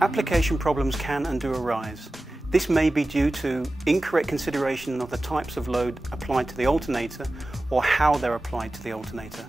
Application problems can and do arise. This may be due to incorrect consideration of the types of load applied to the alternator or how they're applied to the alternator.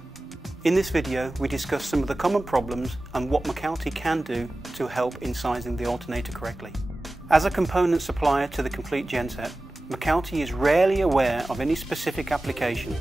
In this video we discuss some of the common problems and what Mecc Alte can do to help in sizing the alternator correctly. As a component supplier to the complete genset, Mecc Alte is rarely aware of any specific application.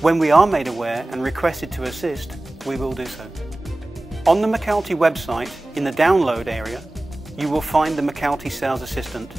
When we are made aware and requested to assist, we will do so. On the Mecc Alte website, in the download area, you will find the Mecc Alte Sales Assistant.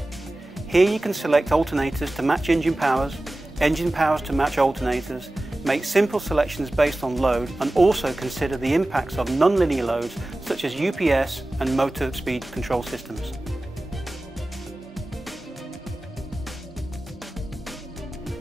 Here you can select alternators to match engine powers, engine powers to match alternators, make simple selections based on load and also consider the impacts of non-linear loads such as UPS and motor speed control systems.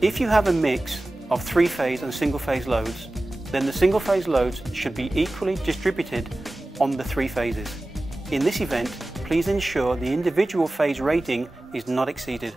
If you have a mix of three-phase and single-phase loads, then the single-phase loads should be equally distributed on the three phases. In this event, please ensure the individual phase rating is not exceeded.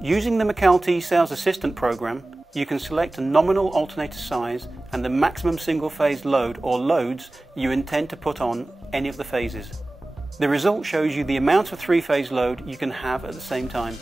Using the Mecc Alte Sales Assistant program, you can select a nominal alternator size and the maximum single phase load or loads you intend to put on any of the phases. The result shows you the amount of three-phase load you can have at the same time.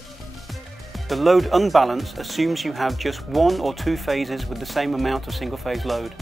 The load unbalance assumes you have just one or two phases with the same amount of single-phase load.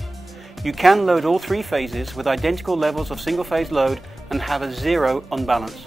You can load all three phases with identical levels of single-phase load and have a zero unbalance.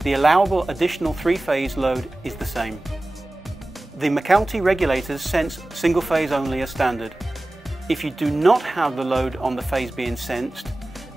The allowable additional three-phase load is the same. The Mecc Alte regulators sense single phase only as standard. If you do not have the load on the phase being sensed,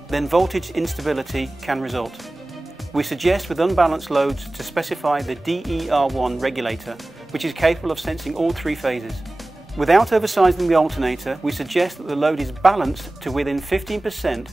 then voltage instability can result. We suggest with unbalanced loads to specify the DER1 regulator, which is capable of sensing all three phases. Without oversizing the alternator, we suggest that the load is balanced to within 15%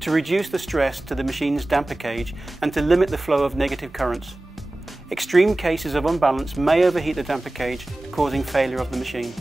to reduce the stress to the machine's damper cage and to limit the flow of negative currents. Extreme cases of unbalance may overheat the damper cage, causing failure of the machine.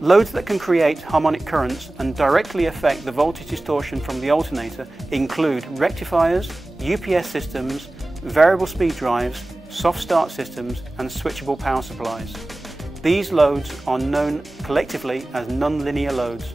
Loads that can create harmonic currents and directly affect the voltage distortion from the alternator include rectifiers, UPS systems, variable speed drives, soft start systems and switchable power supplies. These loads are known collectively as nonlinear loads.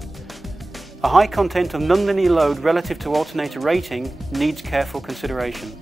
A high content of nonlinear load relative to alternator rating needs careful consideration.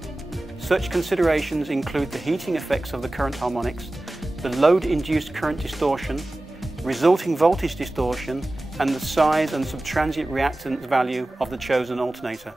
Such considerations include the heating effects of the current harmonics, the load-induced current distortion, resulting voltage distortion, and the size and subtransient reactance value of the chosen alternator.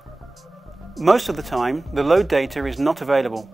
Most of the time, the load data is not available.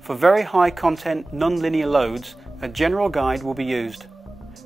For very high content nonlinear loads, a general guide will be used.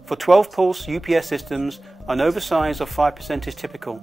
For 12 pulse UPS systems, an oversize of 5% is typical,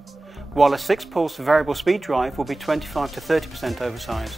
while a 6 pulse variable speed drive will be 25 to 30% oversize.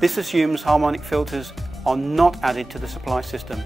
This assumes harmonic filters are not added to the supply system.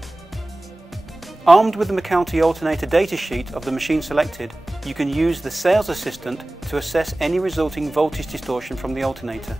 Armed with the Mecc Alte alternator datasheet of the machine selected, you can use the Sales Assistant to assess any resulting voltage distortion from the alternator.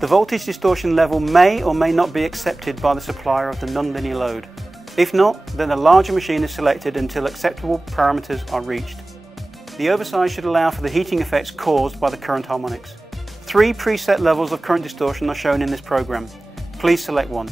The voltage distortion level may or may not be accepted by the supplier of the nonlinear load. If not, then a larger machine is selected until acceptable parameters are reached. The oversize should allow for the heating effects caused by the current harmonics. Three preset levels of current distortion are shown in this program. Please select one.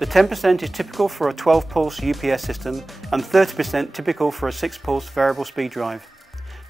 The 10% is typical for a 12 pulse UPS system and 30% typical for a 6 pulse variable speed drive.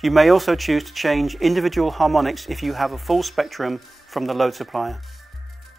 You may also choose to change individual harmonics if you have a full spectrum from the load supplier.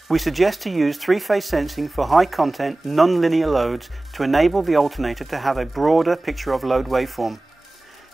We suggest to use three-phase sensing for high content, non-linear loads to enable the alternator to have a broader picture of load waveform.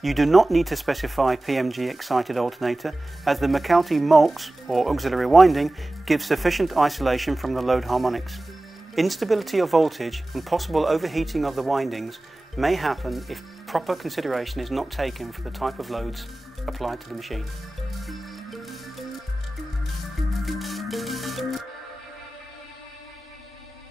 You do not need to specify PMG excited alternator as the Mecc Alte MAUX or auxiliary winding gives sufficient isolation from the load harmonics. Instability of voltage and possible overheating of the windings may happen if proper consideration is not taken for the type of loads applied to the machine.